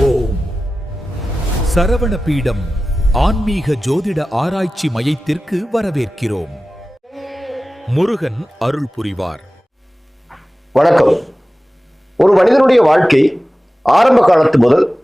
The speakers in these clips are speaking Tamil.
ஓம். சரவண பீடம் ஆன்மீக ஜோதிட ஆராய்ச்சி மையத்திற்கு வரவேற்கிறோம். முருகன் அருள் புரிவார். வணக்கம். ஒரு மனிதனுடைய வாழ்க்கை ஆரம்ப காலத்து முதல்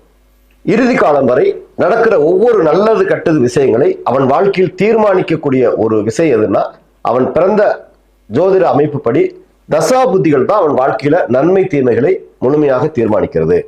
இறுதி காலம் வரை நடக்கிற ஒவ்வொரு நல்லது கெட்டது விஷயங்களை அவன் வாழ்க்கையில் தீர்மானிக்கக்கூடிய ஒரு விஷயம் எதுன்னா அவன் பிறந்த ஜோதிட அமைப்புப்படி தசா புத்திகள் தான் அவன் வாழ்க்கையில நன்மை தீமைகளை முழுமையாக தீர்மானிக்கிறது.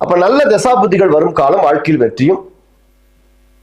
அப்ப நல்ல தசாபுத்திகள் வரும் காலம் வாழ்க்கையில் வெற்றியும்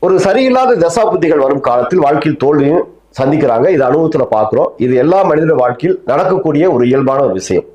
ஒரு சரியில்லாத தசாபுத்திகள் வரும் காலத்தில் வாழ்க்கையில் தோல்வியும் சந்திக்கிறாங்க. இது அனுபவத்துல பாக்குறோம் இது எல்லா மனித வாழ்க்கையில் நடக்கக்கூடிய ஒரு இயல்பான ஒரு விஷயம்.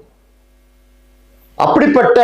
அப்படிப்பட்ட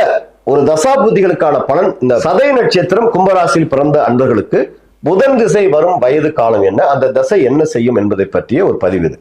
ஒரு தசாபுத்திகளுக்கான பலன் இந்த சதய நட்சத்திரம் கும்பராசியில் பிறந்த அன்பர்களுக்கு புதன் திசை வரும் வயது காலம் என்ன அந்த தசை என்ன செய்யும் என்பதை பற்றிய ஒரு பதிவு இது.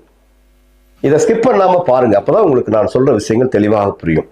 இதை ஸ்கிப் பண்ணாம பாருங்க. அப்பதான் உங்களுக்கு நான் சொல்ற விஷயங்கள் தெளிவாக புரியும்.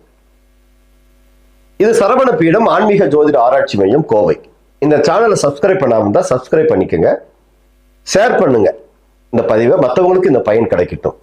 இது சரவண பீடம் ஆன்மீக ஜோதிட ஆராய்ச்சி மையம் கோவை. இந்த சேனலை சப்ஸ்கிரைப் பண்ணாமல் இருந்தால் சப்ஸ்கிரைப் பண்ணிக்கோங்க. ஷேர் பண்ணுங்க. இந்த பதிவை மற்றவங்களுக்கு இந்த பயன் கிடைக்கட்டும்.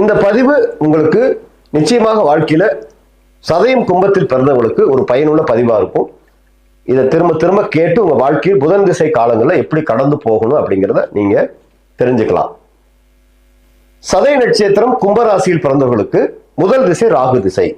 இந்த பதிவு உங்களுக்கு நிச்சயமாக வாழ்க்கையில் சதயம் கும்பத்தில் பிறந்தவங்களுக்கு ஒரு பயனுள்ள பதிவாக இருக்கும். இதை திரும்ப திரும்ப கேட்டு உங்கள் வாழ்க்கையில் புதன் திசை காலங்களில் எப்படி கடந்து போகணும் அப்படிங்கிறத நீங்கள் தெரிஞ்சுக்கலாம். சதய நட்சத்திரம் கும்பராசியில் பிறந்தவர்களுக்கு முதல் திசை ராகு திசை.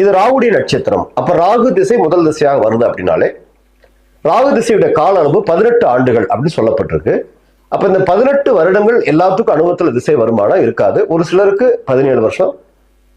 இது ராகுடைய நட்சத்திரம். அப்ப ராகு திசை முதல் திசையாக வருது அப்படின்னாலே ராகு திசையுடைய கால அளவு பதினெட்டு ஆண்டுகள் அப்படின்னு சொல்லப்பட்டிருக்கு. அப்ப இந்த பதினெட்டு வருடங்கள் எல்லாத்துக்கும் அனுபவத்துல திசை வருமானம் இருக்காது. ஒரு சிலருக்கு பதினேழு வருஷம்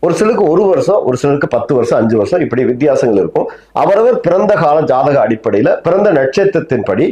ஒரு சிலருக்கு ஒரு வருஷம் ஒரு சிலருக்கு பத்து வருஷம் அஞ்சு வருஷம் இப்படி வித்தியாசங்கள் இருக்கும். அவரவர் பிறந்த கால ஜாதக அடிப்படையில பிறந்த நட்சத்திரத்தின்படி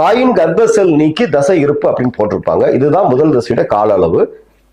தாயின் கர்ப்ப செல் நீக்கி தசை இருப்பு அப்படின்னு போட்டிருப்பாங்க. இதுதான் முதல் திசையோட கால அளவு.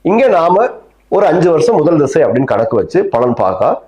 இங்க நாம ஒரு அஞ்சு வருஷம் முதல் திசை அப்படின்னு கணக்கு வச்சு பலன் பார்க்க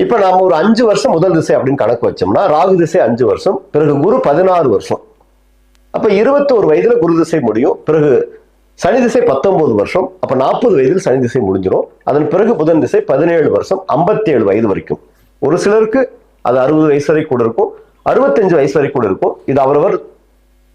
இப்ப நாம ஒரு அஞ்சு வருஷம் முதல் திசை அப்படின்னு கணக்கு வச்சோம்னா ராகு திசை அஞ்சு வருஷம் பிறகு குரு பதினாறு வருஷம். அப்ப இருபத்தோரு வயதுல குரு திசை முடியும் பிறகு சனி திசை பத்தொன்பது வருஷம் அப்ப நாற்பது வயதில் சனி திசை முடிஞ்சிடும் அதன் பிறகு புதன் திசை பதினேழு வருஷம் ஐம்பத்தி ஏழு வயது வரைக்கும். ஒரு சிலருக்கு அது அறுபது வயசு வரை கூட இருக்கும் அறுபத்தஞ்சு வயசு வரை கூட இருக்கும். இது அவரவர்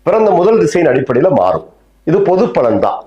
பிறந்த முதல் திசையின் அடிப்படையில மாறும். இது பொது பலன் தான்.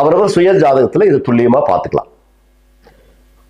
அவரவர் சுய ஜாதகத்துல இது துல்லியமா பார்த்துக்கலாம்.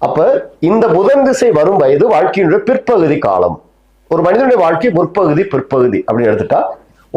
அப்ப இந்த புதன் திசை வரும் வயது வாழ்க்கையினுடைய பிற்பகுதி காலம். ஒரு மனிதனுடைய வாழ்க்கை முற்பகுதி பிற்பகுதி அப்படின்னு எடுத்துட்டா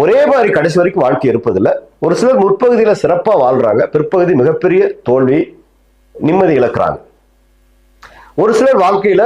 ஒரே மாதிரி கடைசி வரைக்கும் வாழ்க்கை இருப்பதில்லை. ஒரு சிலர் முற்பகுதியில சிறப்பா வாழ்றாங்க பிற்பகுதி மிகப்பெரிய தோல்வி நிம்மதி இழக்கிறாங்க. ஒரு சிலர் வாழ்க்கையில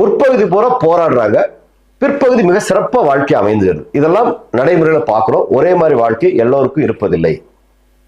முற்பகுதி பூரா போராடுறாங்க பிற்பகுதி மிக சிறப்பா வாழ்க்கை அமைந்துகிறது இதெல்லாம் நடைமுறையில பார்க்கிறோம். ஒரே மாதிரி வாழ்க்கை எல்லோருக்கும் இருப்பதில்லை.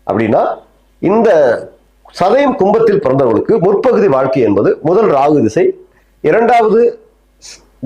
அப்படின்னா இந்த சதயம் கும்பத்தில் பிறந்தவர்களுக்கு முற்பகுதி வாழ்க்கை என்பது முதல் ராகு திசை இரண்டாவது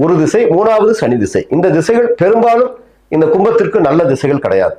குரு திசை மூணாவது சனி திசை. இந்த திசைகள் பெரும்பாலும் இந்த கும்பத்திற்கு நல்ல திசைகள் கிடையாது.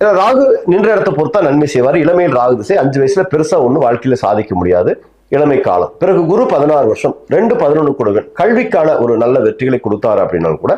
ஏன்னா ராகு நின்ற இடத்தை பொறுத்தா நன்மை செய்வார். இளமையில் ராகு திசை அஞ்சு வயசுல பெருசா ஒன்று வாழ்க்கையில சாதிக்க முடியாது. இளமை காலம். பிறகு குரு பதினாறு வருஷம் ரெண்டு பதினொன்று கொடுகள் கல்விக்கான ஒரு நல்ல வெற்றிகளை கொடுத்தாரு அப்படின்னாலும் கூட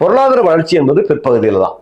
பொருளாதார வளர்ச்சி என்பது பிற்பகுதியில் தான்.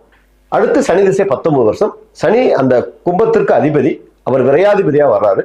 அடுத்து சனி திசை பத்தொன்பது வருஷம். சனி அந்த கும்பத்திற்கு அதிபதி அவர் விரையாதிபதியாக வர்றாரு.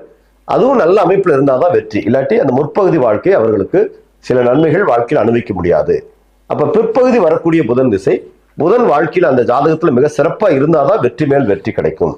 அதுவும் நல்ல அமைப்பில் இருந்தால் தான் வெற்றி. இல்லாட்டி அந்த முற்பகுதி வாழ்க்கை அவர்களுக்கு சில நன்மைகள் வாழ்க்கையில் அனுபவிக்க முடியாது. அப்போ பிற்பகுதி வரக்கூடிய புதன் திசை புதன் வாழ்க்கையில் அந்த ஜாதகத்தில் மிக சிறப்பாக இருந்தால் தான் வெற்றி மேல் வெற்றி கிடைக்கும்.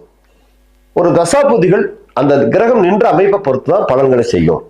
ஒரு தசாபுதிகள் அந்த கிரகம் நின்ற அமைப்பை பொறுத்து தான் பலன்களை செய்யும்.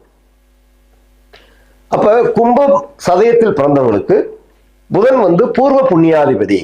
அப்போ கும்பம் சதயத்தில் பிறந்தவர்களுக்கு புதன் வந்து பூர்வ புண்ணியாதிபதி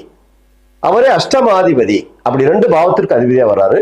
அவரே அஷ்டமாதிபதி அப்படி ரெண்டு பாவத்திற்கு அதிபதியாக வர்றாரு.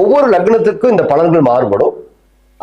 ஒவ்வொரு லக்னத்துக்கும் இந்த பலன்கள் மாறுபடும்.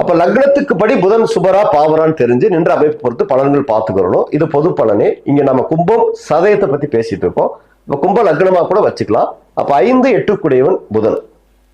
அப்ப லக்னத்துக்கு படி புதன் சுபரா பாவரான்னு தெரிஞ்சு நின்ற அமைப்பு பொறுத்து பலன்கள் பார்த்துக்கிறணும். இது பொது பலனே. இங்க நம்ம கும்பம் சதயத்தை பத்தி பேசிட்டு இருக்கோம். இப்ப கும்ப லக்னமா கூட வச்சுக்கலாம். அப்ப ஐந்து எட்டுக்குடையவன் புதன்.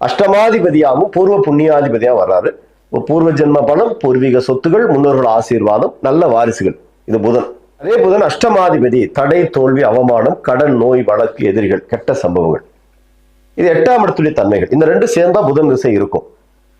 அஷ்டமாதிபதியாகவும் பூர்வ புண்ணியாதிபதியா வர்றாரு. பூர்வ ஜென்ம பலம் பூர்வீக சொத்துகள் முன்னோர்கள் ஆசீர்வாதம் நல்ல வாரிசுகள். இது புதன். அதே புதன் அஷ்டமாதிபதி தடை தோல்வி அவமானம் கடன் நோய் வழக்கு எதிரிகள் கெட்ட சம்பவங்கள். இது எட்டாம் இடத்துடைய தன்மைகள். இந்த ரெண்டு சேர்ந்தா புதன் திசை இருக்கும்.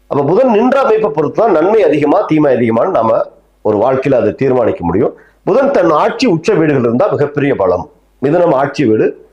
அப்ப புதன் நின்ற அமைப்பை பொறுத்து தான் நன்மை அதிகமா தீமை அதிகமானு நாம ஒரு வாழ்க்கையில அதை தீர்மானிக்க முடியும். புதன் தன் ஆட்சி உச்ச வீடுகள் இருந்தா மிகப்பெரிய பலம். மிதுனம் ஆட்சி வீடு.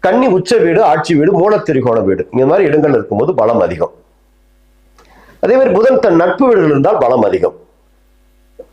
கன்னி உச்ச வீடு ஆட்சி வீடு மூலத்திரிகோண வீடு. இந்த மாதிரி இடங்கள் இருக்கும்போது பலம் அதிகம். அதே மாதிரி புதன் தன் நட்பு வீடுகள் இருந்தால் பலம் அதிகம்.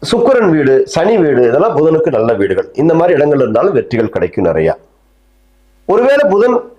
சுக்கிரன் வீடு சனி வீடு இதெல்லாம் புதனுக்கு நல்ல வீடுகள். இந்த மாதிரி இடங்கள் இருந்தாலும் வெற்றிகள் கிடைக்கும் நிறையா. ஒருவேளை புதன்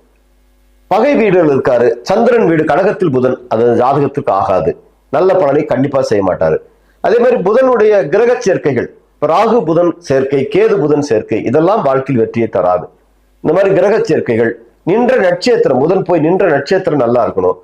பகை வீடுகள் இருக்காரு. சந்திரன் வீடு கடகத்தில் புதன். அது ஜாதகத்துக்கு ஆகாது. நல்ல பலனை கண்டிப்பா செய்ய மாட்டாரு. அதே மாதிரி புதனுடைய கிரக சேர்க்கைகள். ராகு புதன் சேர்க்கை கேது புதன் சேர்க்கை இதெல்லாம் வாழ்க்கையில் வெற்றியை தராது. இந்த மாதிரி கிரக சேர்க்கைகள். நின்ற நட்சத்திரம் புதன் போய் நின்ற நட்சத்திரம் நல்லா இருக்கணும்.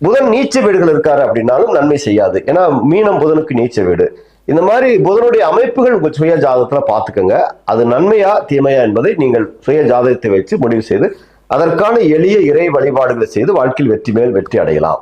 புதன் நீச்ச வீடுகள் இருக்காரு அப்படின்னாலும் நன்மை செய்யாது. ஏன்னா மீனம் புதனுக்கு நீச்ச வீடு. இந்த மாதிரி புதனுடைய அமைப்புகள் உங்கள் சுய ஜாதகத்தில் பாத்துக்கோங்க அது நன்மையா தீமையா என்பதை நீங்கள் சுய ஜாதகத்தை வச்சு முடிவு செய்து அதற்கான எளிய இறை வழிபாடுகளை செய்து வாழ்க்கையில் வெற்றி மேல் வெற்றி அடையலாம்.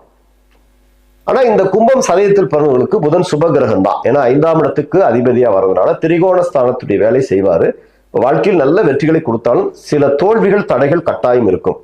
ஆனா இந்த கும்பம் சதயத்தில் பிறந்தவர்களுக்கு புதன் சுப கிரகம் தான் ஏன்னா ஐந்தாம் இடத்துக்கு அதிபதியா வர்றதுனால திரிகோண ஸ்தானத்துடைய வேலை செய்வாரு. வாழ்க்கையில் நல்ல வெற்றிகளை கொடுத்தாலும் சில தோல்விகள் தடைகள் கட்டாயம் இருக்கும்.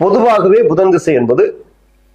பொதுவாகவே புதன் திசை என்பது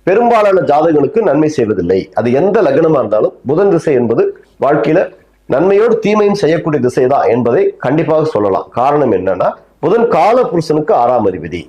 பெரும்பாலான ஜாதகங்களுக்கு நன்மை செய்வதில்லை. அது எந்த லக்னமா இருந்தாலும் புதன் திசை என்பது வாழ்க்கையில நன்மையோடு தீமையும் செய்யக்கூடிய திசை தான் என்பதை கண்டிப்பாக சொல்லலாம். காரணம் என்னன்னா புதன் கால புருஷனுக்கு ஆறாம் அதிபதி.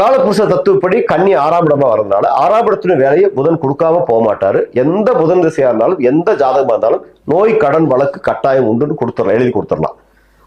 காலபுருஷ தத்துவப்படி கன்னி ஆறாம் இடமா வரதுனால ஆறாம் இடத்துடைய வேலையை புதன் கொடுக்காம போக மாட்டாரு எந்த புதன் திசையா இருந்தாலும் எந்த ஜாதகமா இருந்தாலும் நோய் கடன் வழக்கு கட்டாயம் உண்டுன்னு கொடுத்துடலாம் எழுதி கொடுத்துடலாம்.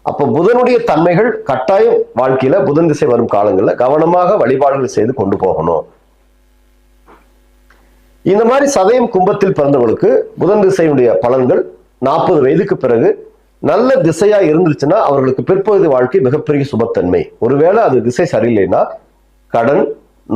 அப்ப புதனுடைய தன்மைகள் கட்டாயம் வாழ்க்கையில புதன் திசை வரும் காலங்கள்ல கவனமாக வழிபாடுகள் செய்து கொண்டு போகணும். இந்த மாதிரி சதயம் கும்பத்தில் பிறந்தவங்களுக்கு புதன் திசையுடைய பலன்கள் நாற்பது வயதுக்கு பிறகு நல்ல திசையா இருந்துச்சுன்னா அவர்களுக்கு பிற்பகுதி வாழ்க்கை மிகப்பெரிய சுபத்தன்மை. ஒருவேளை அது திசை சரியில்லைன்னா கடன்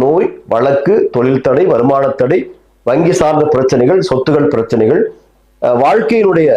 நோய் வழக்கு தொழில் தடை வருமான தடை வங்கி சார்ந்த பிரச்சனைகள் சொத்துகள் பிரச்சனைகள் வாழ்க்கையினுடைய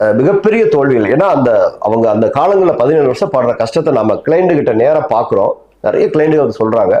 மிகப்பெரிய தோல்விகள். ஏன்னா அந்த அவங்க அந்த காலங்களில் பதினேழு வருஷம் படுற கஷ்டத்தை நம்ம கிளைண்ட் கிட்ட நேராக பார்க்குறோம் நிறைய கிளைண்ட்டுகள் வந்து சொல்கிறாங்க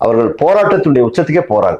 அவர்கள் போராட்டத்தினுடைய உச்சத்துக்கே போகிறாங்க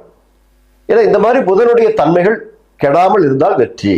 ஏன்னா இந்த மாதிரி புதனுடைய தன்மைகள் கெடாமல் இருந்தால் வெற்றி.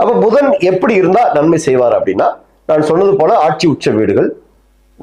அப்போ புதன் எப்படி இருந்தால் நன்மை செய்வார் அப்படின்னா நான் சொன்னது போல ஆட்சி உச்ச வீடுகள்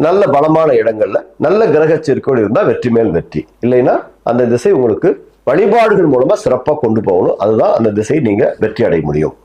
நல்ல பலமான இடங்கள்ல நல்ல கிரக சேர்க்கோடு இருந்தா வெற்றி மேல் வெற்றி. இல்லைன்னா அந்த திசை உங்களுக்கு வழிபாடுகள் மூலமா சிறப்பா கொண்டு போகணும். அதுதான் அந்த திசையை நீங்க வெற்றி அடைய முடியும்.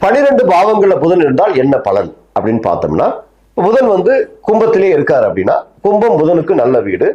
பனிரெண்டு பாவங்கள்ல புதன் இருந்தால் என்ன பலன் அப்படின்னு பார்த்தோம்னா புதன் வந்து கும்பத்திலே இருக்காரு அப்படின்னா கும்பம் புதனுக்கு நல்ல வீடு.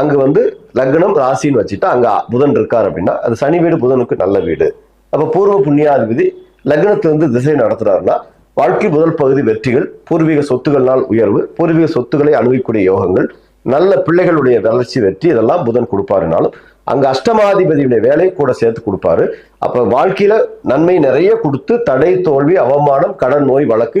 அங்கு வந்து லக்னம் ராசின்னு வச்சுட்டா அங்க புதன் இருக்காரு அப்படின்னா அது சனி வீடு புதனுக்கு நல்ல வீடு. அப்ப பூர்வ புண்ணியாதிபதி லக்னத்திலிருந்து திசை நடத்துறாருன்னா வாழ்க்கை முதல் பகுதி வெற்றிகள் பூர்வீக சொத்துக்கள்னால் உயர்வு பூர்வீக சொத்துக்களை அணுகக்கூடிய யோகங்கள் நல்ல பிள்ளைகளுடைய வளர்ச்சி வெற்றி இதெல்லாம் புதன் கொடுப்பாருனாலும் அங்க அஷ்டமாதிபதியுடைய வேலை கூட சேர்த்து கொடுப்பாரு. அப்ப வாழ்க்கையில நன்மை நிறைய கொடுத்து தடை தோல்வி அவமானம் கடன் நோய் வழக்கு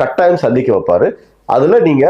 கட்டாயம் சந்திக்க வைப்பாரு. அதுல நீங்க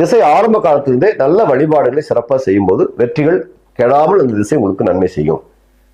திசை ஆரம்ப காலத்திலிருந்தே நல்ல வழிபாடுகளை சிறப்பாக செய்யும்போது வெற்றிகள் கெடாமல் இந்த திசை உங்களுக்கு நன்மை செய்யும்.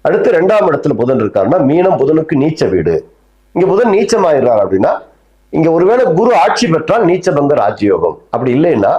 அடுத்து ரெண்டாம் இடத்துல புதன் இருக்காருன்னா மீனம் புதனுக்கு நீச்ச வீடு. இங்க புதன் நீச்சமாயிடுறார் அப்படின்னா இங்க ஒருவேளை குரு ஆட்சி பெற்றால் நீச்சபங்க ராஜயோகம். அப்படி இல்லைன்னா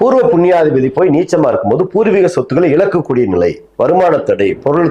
பூர்வ புண்ணியாதிபதி போய் நீச்சமா இருக்கும்போது பூர்வீக சொத்துக்களை இழக்கக்கூடிய நிலை வருமான தடை பொருள்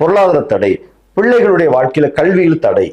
பொருளாதார தடை பிள்ளைகளுடைய வாழ்க்கையில கல்வியில் தடை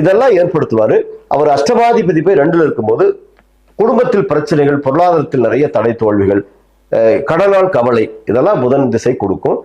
இதெல்லாம் ஏற்படுத்துவாரு. அவர் அஷ்டமாதிபதி போய் ரெண்டுல இருக்கும்போது குடும்பத்தில் பிரச்சனைகள் பொருளாதாரத்தில் நிறைய தடை தோல்விகள் கடனால் கவலை இதெல்லாம் புதன் திசை கொடுக்கும்.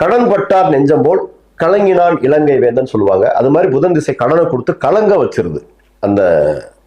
கடன் பட்டார் நெஞ்சம் போல் கலங்கினான் இலங்கை வேந்தன் சொல்லுவாங்க. அது மாதிரி புதன் திசை கடனை கொடுத்து கலங்க வச்சிருது. அந்த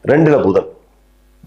ரெண்டுல புதன்.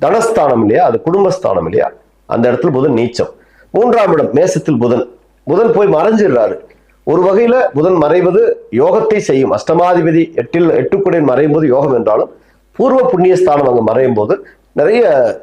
தனஸ்தானம் இல்லையா? அது குடும்பஸ்தானம் இல்லையா? அந்த இடத்துல புதன் நீச்சம். மூன்றாம் இடம் மேசத்தில் புதன். புதன் போய் மறைஞ்சிடுறாரு. ஒரு வகையில புதன் மறைவது யோகத்தை செய்யும். அஷ்டமாதிபதி எட்டில் எட்டுக்குடையன் மறையும் போது யோகம் என்றாலும் பூர்வ புண்ணிய ஸ்தானம் மறையும் போது நிறைய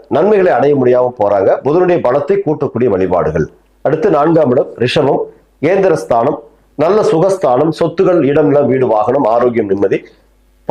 நன்மைகளை அடைய முடியாமல் போறாங்க. புதனுடைய பலத்தை கூட்டக்கூடிய வழிபாடுகள். அடுத்து நான்காம் இடம் ரிஷபம் கேந்திர ஸ்தானம் நல்ல சுகஸ்தானம் சொத்துகள் இடம் நிலம் வீடு வாகனம் ஆரோக்கியம் நிம்மதி.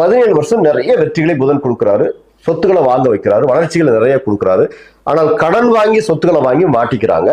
பதினேழு வருஷம் நிறைய வெற்றிகளை புதன் கொடுக்குறாரு. சொத்துக்களை வாங்க வைக்கிறாரு. வளர்ச்சிகளை நிறைய கொடுக்குறாரு. ஆனால் கடன் வாங்கி சொத்துக்களை வாங்கி மாட்டிக்கிறாங்க.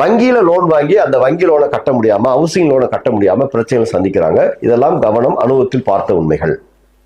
வங்கியில லோன் வாங்கி அந்த வங்கி லோனை கட்ட முடியாம ஹவுசிங் லோனை கட்ட முடியாம பிரச்சனைகளை சந்திக்கிறாங்க. இதெல்லாம் கவனம் அனுபவத்தில் பார்த்த உண்மைகள்.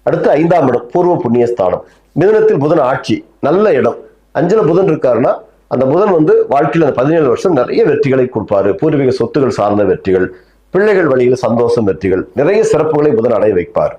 அடுத்து ஐந்தாம் இடம் பூர்வ புண்ணிய ஸ்தானம். மிதனத்தில் புதன் ஆட்சி நல்ல இடம். அஞ்சல புதன் இருக்காருன்னா அந்த புதன் வந்து வாழ்க்கையில் அந்த பதினேழு வருஷம் நிறைய வெற்றிகளை கொடுப்பாரு. பூர்வீக சொத்துகள் சார்ந்த வெற்றிகள் பிள்ளைகள் வழியில் சந்தோஷம் வெற்றிகள். நிறைய சிறப்புகளை புதன் அடைய வைப்பார்.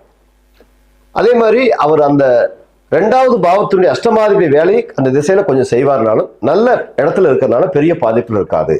அதே மாதிரி அவர் அந்த ரெண்டாவது பாவத்தினுடைய அஷ்டமாதிபதி வேலையை அந்த திசையில கொஞ்சம் செய்வார்னாலும் நல்ல இடத்துல இருக்கிறதுனால பெரிய பாதிப்பில் இருக்காது.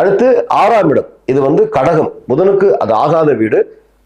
அடுத்து ஆறாம் இடம். இது வந்து கடகம். புதனுக்கு அது ஆகாத வீடு.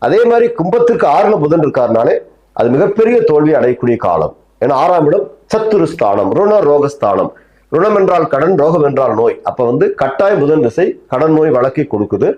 அதே மாதிரி கும்பத்துக்கு ஆறுல புதன் இருக்காருனாலே அது மிகப்பெரிய தோல்வி அடையக்கூடிய காலம். ஏன்னா ஆறாம் இடம் சத்துரு ஸ்தானம் ருண ரோகஸ்தானம். ருணம் என்றால் கடன் ரோகம் என்றால் நோய். அப்ப வந்து கட்டாய புதன் திசை கடன் நோய் வழக்கை கொடுக்குது.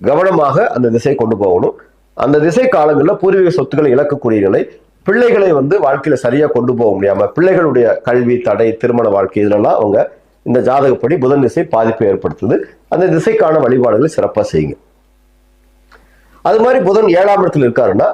கவனமாக அந்த திசையை கொண்டு போகணும். அந்த திசை காலங்களில் பூர்வீக சொத்துக்களை இழக்கக்கூடிய நிலை பிள்ளைகளை வந்து வாழ்க்கையில சரியா கொண்டு போக முடியாம பிள்ளைகளுடைய கல்வி தடை திருமண வாழ்க்கை இதுலலாம் அவங்க இந்த ஜாதகப்படி புதன் திசை பாதிப்பை ஏற்படுத்துது. அந்த திசைக்கான வழிபாடுகளை சிறப்பாக செய்யுங்க. அது மாதிரி புதன் ஏழாம் இடத்துல இருக்காருன்னா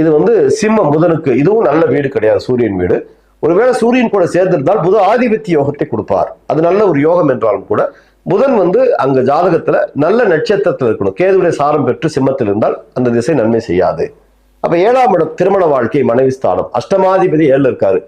இது வந்து சிம்மம் புதனுக்கு இதுவும் நல்ல வீடு கிடையாது சூரியன் வீடு. ஒருவேளை சூரியன் கூட சேர்ந்திருந்தால் புத ஆதிபத்திய யோகத்தை கொடுப்பார். அது நல்ல ஒரு யோகம் என்றாலும் கூட புதன் வந்து அங்க ஜாதகத்துல நல்ல நட்சத்திரத்தில் இருக்கணும். கேதுவரை சாரம் பெற்று சிம்மத்தில் இருந்தால் அந்த திசை நன்மை செய்யாது. அப்ப ஏழாம் இடம் திருமண வாழ்க்கை மனைவி ஸ்தானம். அஷ்டமாதிபதி ஏழு இருக்காரு.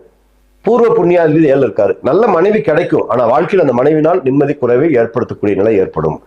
பூர்வ புண்ணியாதிபதி ஏழு இருக்காரு. நல்ல மனைவி கிடைக்கும். ஆனா வாழ்க்கையில் அந்த மனைவினால் நிம்மதி குறைவை ஏற்படுத்தக்கூடிய நிலை ஏற்படும்.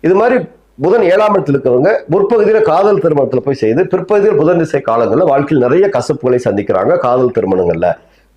இது மாதிரி புதன் ஏழாம் இடத்தில் இருக்கிறவங்க முற்பகுதியில காதல் திருமணத்துல போய் செய்து பிற்பகுதியில் புதன் திசை காலங்கள்ல வாழ்க்கையில் நிறைய கசப்புகளை சந்திக்கிறாங்க காதல் திருமணங்கள்ல.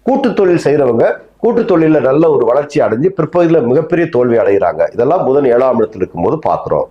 கூட்டு தொழில் செய்கிறவங்க கூட்டு தொழிலில் நல்ல ஒரு வளர்ச்சி அடைஞ்சு பிற்பகுதியில் மிகப்பெரிய தோல்வி அடைகிறாங்க இதெல்லாம் புதன் ஏழாம் இடத்துல இருக்கும்போது பார்க்குறோம்.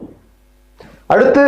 அடுத்து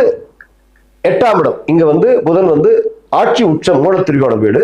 எட்டாம் இடம். இங்கே வந்து புதன் வந்து ஆட்சி உச்சம் மூலத்திரிகோண வீடு.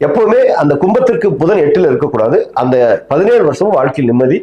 எப்பவுமே அந்த கும்பத்திற்கு புதன் எட்டில் இருக்கக்கூடாது. அந்த பதினேழு வருஷமும் வாழ்க்கையில் நிம்மதி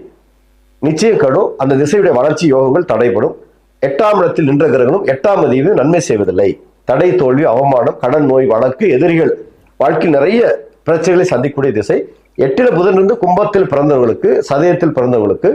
நிச்சயம் கடும். அந்த திசையுடைய வளர்ச்சி யோகங்கள் தடைபடும். எட்டாம் இடத்தில் நின்ற கிரகணம் எட்டாம் அதிவு நன்மை செய்வதில்லை. தடை தோல்வி அவமானம் கடன் நோய் வழக்கு எதிரிகள். வாழ்க்கையில் நிறைய பிரச்சனைகளை சந்திக்கக்கூடிய திசை. எட்டில புதன் இருந்து கும்பத்தில் பிறந்தவர்களுக்கு சதயத்தில் பிறந்தவர்களுக்கு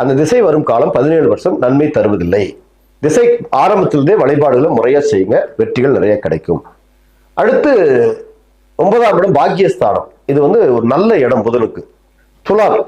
அந்த திசை வரும் காலம் பதினேழு வருஷம் நன்மை தருவதில்லை. திசை ஆரம்பத்திலிருந்தே வழிபாடுகளை முறையா செய்யுங்க. வெற்றிகள் நிறைய கிடைக்கும். அடுத்து ஒன்பதாம் இடம் பாக்கியஸ்தானம். இது வந்து ஒரு நல்ல இடம் புதனுக்கு. துலாம்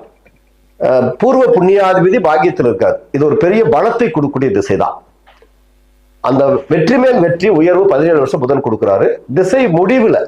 பூர்வ புண்ணியாதிபதி பாக்கியத்தில் இருக்கார். இது ஒரு பெரிய பலத்தை கொடுக்கக்கூடிய திசை தான். அந்த வெற்றி மேல் வெற்றி உயர்வு பதினேழு வருஷம் புதன் கொடுக்குறாரு. திசை முடிவுல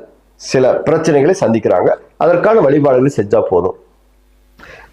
சில பிரச்சனைகளை சந்திக்கிறாங்க. அதற்கான வழிபாடுகளை செஞ்சா போதும்.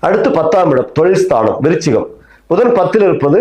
அடுத்து பத்தாம் இடம் தொழில் ஸ்தானம் விருச்சிகம். புதன் பத்தில் இருப்பது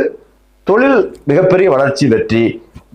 தொழில் மிகப்பெரிய வளர்ச்சி வெற்றி.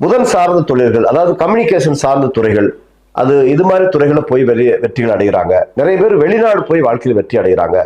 புதன் சார்ந்த தொழில்கள் அதாவது கம்யூனிகேஷன் சார்ந்த துறைகள். அது இது மாதிரி துறைகளை போய் வெளியே வெற்றிகள் அடைகிறாங்க. நிறைய பேர் வெளிநாடு போய் வாழ்க்கையில் வெற்றி அடைகிறாங்க.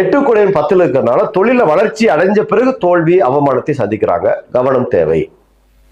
எட்டு குடையின் பத்தில் இருக்கிறதுனால தொழில வளர்ச்சி அடைஞ்ச பிறகு தோல்வி அவமானத்தை சந்திக்கிறாங்க. கவனம் தேவை.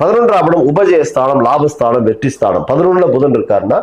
பதினொன்றாம் இடம் உபஜயஸ்தானம் லாபஸ்தானம் வெற்றி ஸ்தானம். பதினொன்றுல புதன் இருக்காருன்னா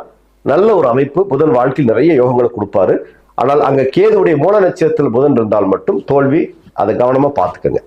நல்ல ஒரு அமைப்பு புதன் வாழ்க்கையில் நிறைய யோகங்களை கொடுப்பாரு. ஆனால் அங்க கேதுடைய மூல நட்சத்திரத்தில் புதன் இருந்தால் மட்டும் தோல்வி அதை கவனமா பார்த்துக்கங்க.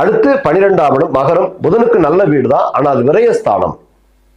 அடுத்து பனிரெண்டாம் இடம் மகரம் புதனுக்கு நல்ல வீடு தான் ஆனால் அது விரயஸ்தானம்.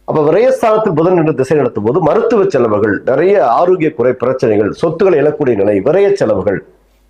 அப்ப விரயஸ்தானத்தில் புதன் என்று திசை நடத்தும் போது மருத்துவ செலவுகள் நிறைய ஆரோக்கிய குறை பிரச்சனைகள் சொத்துக்களை இழக்கூடிய நிலை விரய செலவுகள்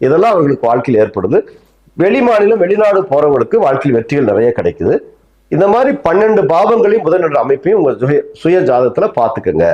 இதெல்லாம் அவர்களுக்கு வாழ்க்கையில் ஏற்படுது. வெளி மாநிலம் வெளிநாடு போறவங்களுக்கு வாழ்க்கையில் வெற்றிகள் நிறைய கிடைக்குது. இந்த மாதிரி பன்னெண்டு பாவங்களையும் புதன் என்ற அமைப்பையும் உங்க சுய சுய ஜாதகத்துல பாத்துக்கங்க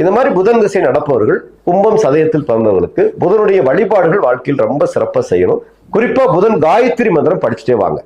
இந்த மாதிரி புதன் திசை நடப்பவர்கள் கும்பம் சதயத்தில் பிறந்தவங்களுக்கு புதனுடைய வழிபாடுகள் வாழ்க்கையில் ரொம்ப சிறப்பாக செய்யணும். குறிப்பாக புதன் காயத்ரி மந்திரம் படிச்சுட்டே வாங்க.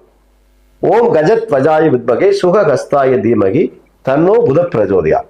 ஓம் கஜத் வஜாய வித்மகை சுக ஹஸ்தாய தீமகி தன்னோ புத பிரஜோதியா.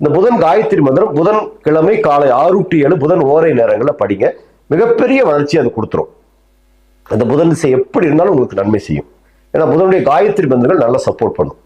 இந்த புதன் காயத்ரி மந்திரம் புதன் கிழமை காலை ஆறு டு ஏழு புதன் ஓரை நேரங்களில் படிங்க. மிகப்பெரிய வளர்ச்சி அது கொடுத்துரும். அந்த புதன் திசை எப்படி இருந்தாலும் உங்களுக்கு நன்மை செய்யும். ஏன்னா புதனுடைய காயத்ரி மந்திரங்கள் நல்லா சப்போர்ட் பண்ணும்.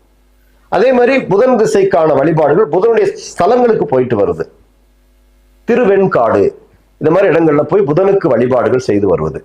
அதே மாதிரி புதன் திசைக்கான வழிபாடுகள் புதனுடைய ஸ்தலங்களுக்கு போயிட்டு வருது. திருவெண்காடு. இந்த மாதிரி இடங்கள்ல போய் புதனுக்கு வழிபாடுகள் செய்து வருவது.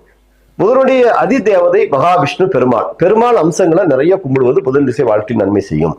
புதனுடைய அதி தேவதை மகாவிஷ்ணு பெருமாள். பெருமாள் அம்சங்களை நிறைய கும்பிடுவது புதன் திசை வாழ்க்கை நன்மை செய்யும்.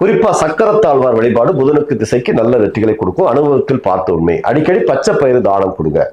குறிப்பா சக்கரத்தாழ்வார் வழிபாடு புதனுக்கு திசைக்கு நல்ல வெற்றிகளை கொடுக்கும். அனுபவத்தில் பார்த்த உண்மை. அடிக்கடி பச்சை பயிறு தானம் கொடுங்க.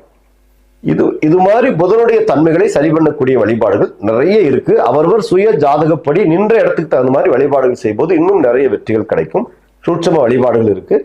இது இது மாதிரி புதனுடைய தன்மைகளை சரி பண்ணக்கூடிய வழிபாடுகள் நிறைய இருக்கு. அவரவர் சுய ஜாதகப்படி நின்ற இடத்துக்கு தகுந்த மாதிரி வழிபாடுகள் செய்யும்போது இன்னும் நிறைய வெற்றிகள் கிடைக்கும். சூட்சம வழிபாடுகள் இருக்கு.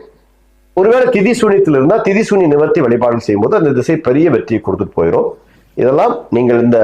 ஒருவேளை திதி சூனியத்தில் இருந்தால் திதி சூனி நிவர்த்தி வழிபாடுகள் செய்யும்போது அந்த திசை பெரிய வெற்றியை கொடுத்துட்டு போயிடும் இதெல்லாம் நீங்கள் இந்த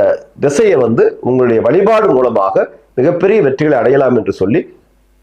திசையை வந்து உங்களுடைய வழிபாடு மூலமாக மிகப்பெரிய வெற்றிகளை அடையலாம் என்று சொல்லி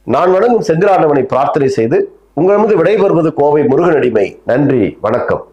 நான் வணங்கும் செந்திராண்டவனை பிரார்த்தனை செய்து உங்களிடமிருந்து விடைபெறுவது கோவை முருகனடிமை. நன்றி வணக்கம்.